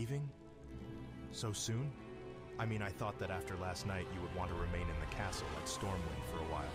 leaving? So soon? I mean, I thought that after last night you would want to remain in the castle at Stormwind for a while.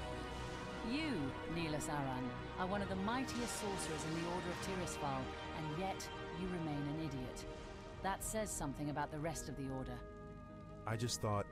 You, Nielas Aran, are one of the mightiest sorcerers in the Order of Tirisfal, and yet you remain an idiot. That says something about the rest of the Order. I just thought,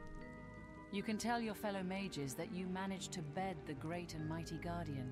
You can tell your fellow mages that you managed to bed the great and mighty Guardian,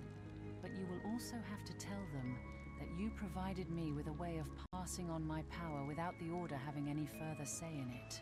but you will also have to tell them that you provided me with a way of passing on my power without the Order having any further say in it.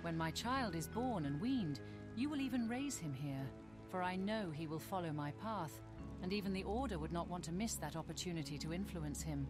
When my child is born and weaned, you will even raise him here, for I know he will follow my path, and even the Order would not want to miss that opportunity to influence him.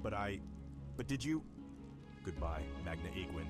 but I. But did you. Goodbye, Magna Aegwynn.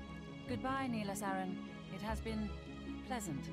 Goodbye, Nielas Aran. It has been pleasant.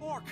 Orc!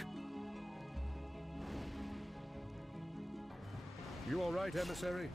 You all right, emissary?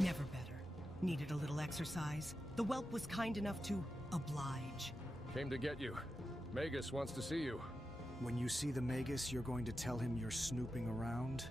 Never better. Needed a little exercise. The whelp was kind enough to oblige. Came to get you. Magus wants to see you. When you see the Magus, you're going to tell him you're snooping around?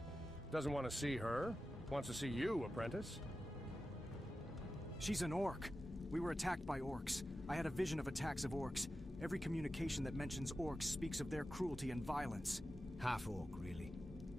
Doesn't want to see her. Wants to see you, apprentice. She's an orc. We were attacked by orcs. I had a vision of attacks of orcs. Every communication that mentions orcs speaks of their cruelty and violence. Half orc, really.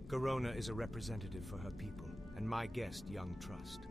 Garona is a representative for her people, and my guest, young Trust.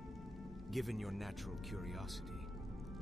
Given your natural curiosity,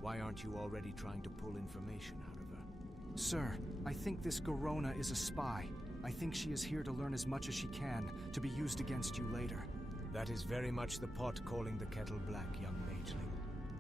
why aren't you already trying to pull information out of her? Sir, I think this Garona is a spy. I think she is here to learn as much as she can, to be used against you later. That is very much the pot calling the kettle black, young mageling.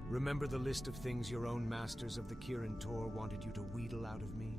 Remember the list of things your own masters of the Kirin Tor wanted you to wheedle out of me?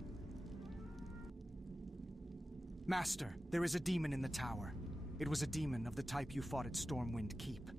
Master, there is a demon in the tower. It was a demon of the type you fought at Stormwind Keep.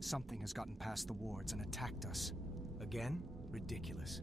Something has gotten past the wards and attacked us. Again? Ridiculous.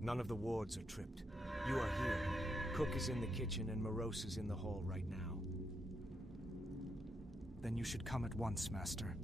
None of the wards are tripped. You are here. Cook is in the kitchen and Moroes is in the hall right now. Then you should come at once, Master.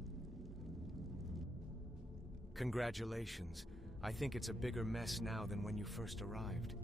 Congratulations. I think it's a bigger mess now than when you first arrived.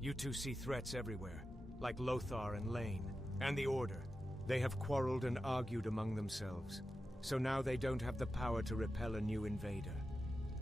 You two see threats everywhere, like Lothar and Llane, and the Order. They have quarreled and argued among themselves, so now they don't have the power to repel a new invader.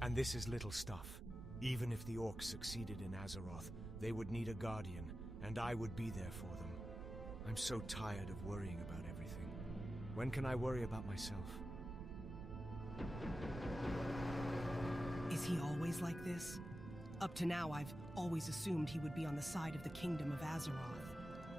And this is little stuff. Even if the Orcs succeeded in Azeroth, they would need a Guardian, and I would be there for them. I'm so tired of worrying about everything. When can I worry about myself? Is he always like this? Up to now, I've always assumed he would be on the side of the Kingdom of Azeroth.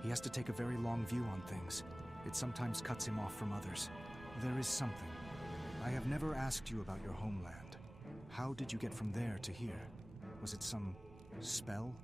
He has to take a very long view on things. It sometimes cuts him off from others. There is something. I have never asked you about your homeland. How did you get from there to here? Was it some spell?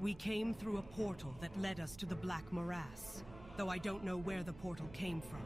We came through a portal that led us to the Black Morass, though I don't know where the portal came from.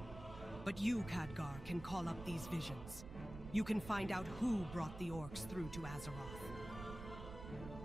But you, Khadgar, can call up these visions. You can find out who brought the orcs through to Azeroth.